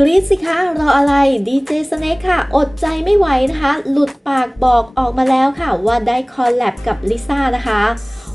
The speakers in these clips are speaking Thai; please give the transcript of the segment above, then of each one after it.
กรี๊ดสิคะรออะไรดีเจสเน็กค่ะ อดใจไม่ไหวนะคะ หลุดปากบอกออกมาแล้วค่ะ ว่าได้คอลแลบกับลิซ่านะคะ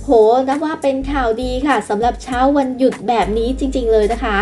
โหนับว่าเป็นข่าวดีค่ะสำหรับเช้าวันหยุดแบบนี้จริง ๆ เลยนะคะ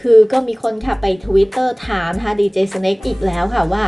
คือก็มีคนค่ะไปทวิตเตอร์ถามนะคะดีเจสเน็กอีกแล้วค่ะว่า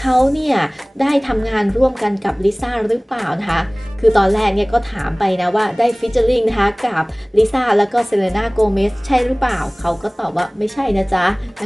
เขาเนี่ยได้ทำงานร่วมกันกับลิซ่าหรือเปล่านะคะคือตอนแรกเนี่ยก็ถามไปนะว่าได้ฟิชเจอร์ลิงนะคะกับลิซ่าแล้วก็เซเลน่าโกเมสใช่หรือเปล่า เขาก็ตอบว่าไม่ใช่นะจ๊ะแหม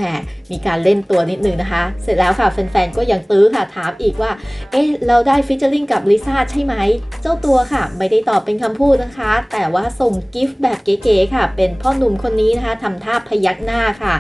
มีการเล่นตัวนิดนึงนะคะ เสร็จแล้วค่ะแฟนๆก็ยังตื้อค่ะถามอีกว่า เอ๊ะเราได้ฟิชเจอร์ลิงกับลิซ่าใช่ไหม เจ้าตัวค่ะ ไม่ได้ตอบเป็นคำพูดนะคะ แต่ว่าส่งกิฟต์แบบเก๋ๆค่ะ เป็นพ่อหนุ่มคนนี้นะคะทำท่าพยักหน้าค่ะ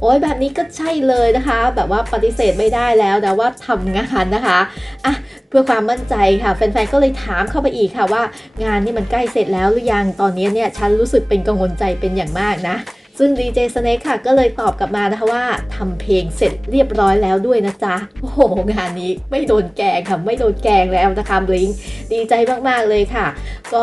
โอ้ยแบบนี้ก็ใช่เลยนะคะ แบบว่าปฏิเสธไม่ได้แล้วนะว่าทำงานนะคะอะเพื่อความมั่นใจค่ะ แฟนๆ ก็เลยถามเข้าไปอีกค่ะว่า งานนี่มันใกล้เสร็จแล้วหรือยัง ตอนนี้เนี่ยฉันรู้สึกเป็นกังวลใจเป็นอย่างมากนะ ซึ่งดีเจสเน็กค่ะก็เลยตอบกลับมานะคะว่าทำเพลงเสร็จเรียบร้อยแล้วด้วยนะจ๊ะ โอ้โห งานนี้ไม่โดนแกงค่ะ ไม่โดนแกงแล้วนะคะบลิงดีใจมากๆเลยค่ะ ก็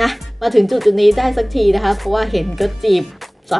นะมาถึงจุดจุดนี้ได้สักทีนะคะ เพราะว่าเห็นก็จีบ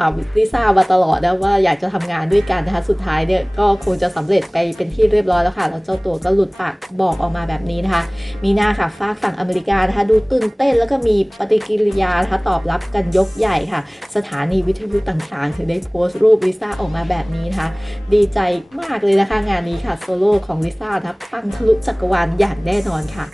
าวลิซ่ามาตลอดนะว่าอยากจะทำงานด้วยกันนะคะสุดท้ายเนี่ยก็คงจะสำเร็จไปเป็นที่เรียบร้อยแล้วค่ะ แล้วเจ้าตัวก็หลุดปากบอกออกมาแบบนี้นะคะ มีหน้าค่ะฝากฝั่งอเมริกานะคะดูตื่นเต้นแล้วก็มีปฏิกิริยานะคะตอบรับกันยกใหญ่ค่ะ สถานีวิทยุต่างๆ ถึงได้โพสต์รูปลิซ่าออกมาแบบนี้นะคะ ดีใจมากเลยนะคะงานนี้ค่ะโซโล่ของลิซ่านะปังทะลุจักรวาลอย่างแน่นอนค่ะ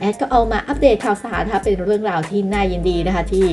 แอดก็เอามาอัปเดตข่าวสารนะคะเป็นเรื่องราวที่น่ายินดีนะคะที่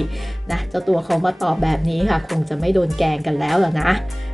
นะเจ้าตัวเขามาตอบแบบนี้ค่ะ คงจะไม่โดนแกงกันแล้วล่ะนะ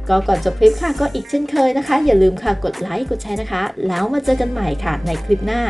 ก็ก่อนจบคลิปค่ะก็อีกเช่นเคยนะคะ อย่าลืมค่ะกดไลค์กดแชร์นะคะ แล้วมาเจอกันใหม่ค่ะในคลิปหน้า